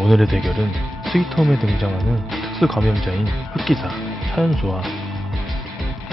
오늘의 대결은 스위트홈에 등장하는 특수 감염자인 흑기사 차연수와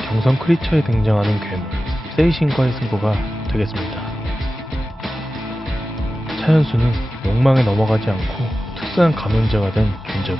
경성 크리처에 등장하는 괴물 세이신과의 승부가 되겠습니다. 차연수는 욕망에 넘어가지 않고 특수한 감염자가 된 존재로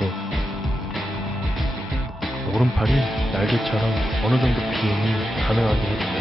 오른팔이 날개처럼 어느 정도 비행이 가능하게 해주며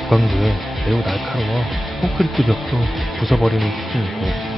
국강도에 매우 날카로워 콘크리트 벽도 부숴버리는 수준이고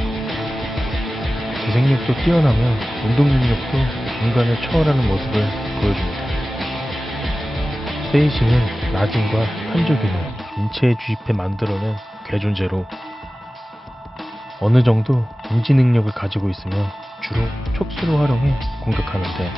재생력도 뛰어나며 운동 능력도 인간을 초월하는 모습을 보여줍니다. 세이시는 나진과 한조기를 인체에 주입해 만들어낸 괴존재로 어느 정도 인지 능력을 가지고 있으며 주로 촉수를 활용해 공격하는데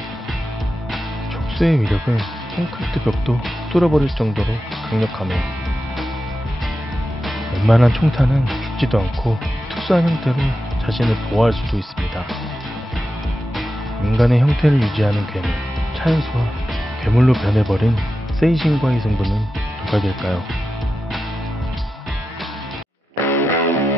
촉수의 위력은 콘크리트 벽도 뚫어버릴 정도로 강력하며 웬만한 총탄은 죽지도 않고 특수한 형태로 자신을 보호할 수도 있습니다. 인간의 형태를 유지하는 괴물 차연수와 괴물로 변해버린 세이신과의 승부는 누가 될까요?